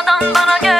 Kafadan bana göre